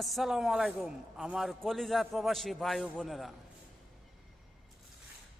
আসসালামু আলাইকুম, আমার কলিজার প্রবাসী ভাই ও বোনেরা।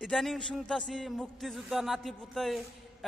ইদানিং শুনতাছি মুক্তিযোদ্ধা নাতিপুতে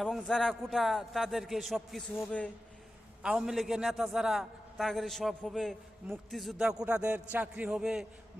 এবং যারা কুটা, তাদেরকে সব কিছু হবে। আওয়ামী লীগের নেতা যারা, তাদের সব হবে। মুক্তিযোদ্ধা কোটাদের চাকরি হবে,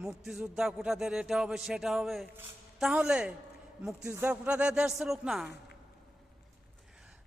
মুক্তিযোদ্ধা কোটাদের এটা হবে, সেটা হবে। তাহলে মুক্তিযোদ্ধা কোটাদের দেশ লোক না।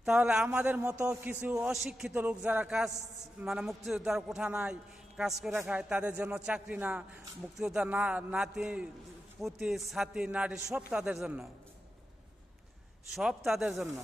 তাহলে আমাদের মতো কিছু অশিক্ষিত লোক যারা কাজ মানে মুক্তিযোদ্ধার কোঠা নাই কাজ করে খায়, তাদের জন্য চাকরি না, মুক্তিযোদ্ধা না, নাতি, পুতি, ছাতি, নারী, সব তাদের জন্য। সব তাদের জন্য।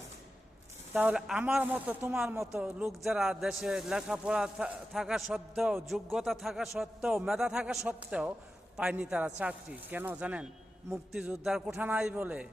তাহলে আমার মতো, তোমার মতো লোক যারা দেশে লেখাপড়া থাকা সত্ত্বেও, যোগ্যতা থাকা সত্ত্বেও, মেধা থাকা সত্ত্বেও পায়নি তারা চাকরি। কেন জানেন? মুক্তিযোদ্ধার কোঠা নাই বলে।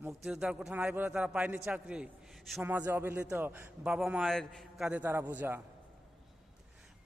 মুক্তিযোদ্ধার কোঠা নাই বলে তারা পায়নি চাকরি। সমাজে অবহেলিত বাবা মায়ের কাঁধে তারা বোঝা।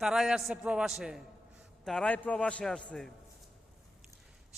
তারাই আসছে প্রবাসে, তারাই প্রবাসে আসছে।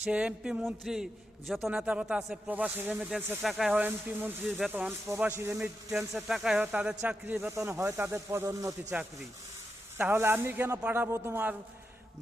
সে এমপি মন্ত্রী, যত নেতা পাতা আছে, প্রবাসী রেমিটেন্সের টাকায় হয় এমপি মন্ত্রীর বেতন, প্রবাসী রেমিটেন্সের টাকায় হয় তাদের চাকরি বেতন হয় তাদের পদোন্নতি চাকরি। তাহলে আমি কেন পাঠাবো তোমার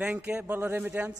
ব্যাংকে? বলো রেমিটেন্স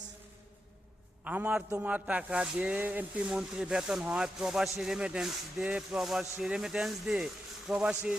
আমার তোমার টাকা দিয়ে এমপি মন্ত্রীর বেতন হয়, প্রবাসী রেমিটেন্স দিয়ে প্রবাসী রেমিটেন্স দিয়ে প্রবাসী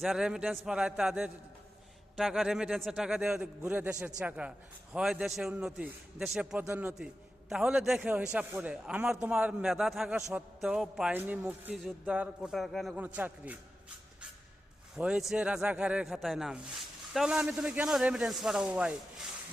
যারা রেমিটেন্স পাড়ায় তাদের টাকা রেমিটেন্সের টাকা দিয়ে ঘুরে দেশের চাকা, হয় দেশের উন্নতি, দেশের পদোন্নতি, তাহলে দেখে হিসাব করে। আমার তোমার মেধা থাকা সত্ত্বেও পাইনি মুক্তিযোদ্ধার কোটার কারণে কোনো চাকরি। হয়েছে রাজাকারের খাতায় নাম। তাহলে আমি তুমি কেন রেমিটেন্স পাঠাবো ভাই?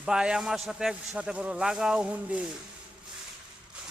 ভাই, আমার সাথে একসাথে বলো, লাগাও হুন্ডি।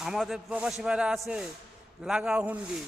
আমাদের প্রবাসী ভাইরা আছে, লাগাও হুন্ডি।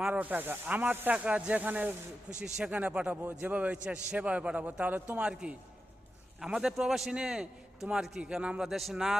মারো টাকা, আমার টাকা যেখানে খুশি সেখানে পাঠাবো, যেভাবে ইচ্ছা সেভাবে পাঠাবো, তাহলে তোমার কি? আমাদের প্রবাসী নিয়ে তোমার কি? কারণ আমরা দেশে না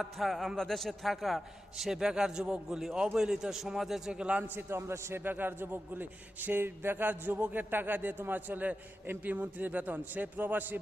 আমরা দেশে থাকা সে বেকার যুবকগুলি, অবহেলিত, সমাজের চোখে লাঞ্ছিত আমরা সে বেকার যুবকগুলি, সেই বেকার যুবকের টাকা দিয়ে তোমার চলে এমপি মন্ত্রীর বেতন সেই প্রবাসী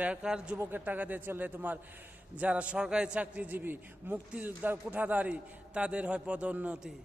বেকার যুবকের টাকা দিয়ে চলে তোমার যারা সরকারি চাকরিজীবী মুক্তিযোদ্ধার কোঠাদারি, তাদের হয় পদোন্নতি।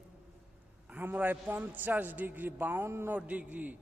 আমরা পঞ্চাশ ডিগ্রি, বাউন্ন ডিগ্রি,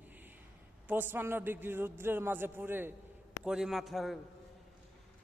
পঁচপান্ন ডিগ্রি রুদ্রের মাঝে পড়ে করি মাথার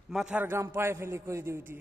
মাথার গাম পায়ে ফেলি করি ডিউটি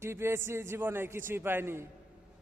টিপিএসসি জীবনে কিছুই পাইনি।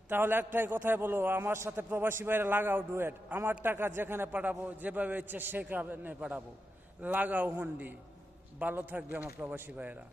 তাহলে একটাই কথাই বলো, আমার সাথে প্রবাসী বাইরে লাগাও ডুয়েট। আমার টাকা যেখানে পাঠাবো, যেভাবে ইচ্ছে সেখানে পাঠাবো। লাগাও হুন্ডি। ভালো থাকবে আমার প্রবাসী ভাইয়েরা।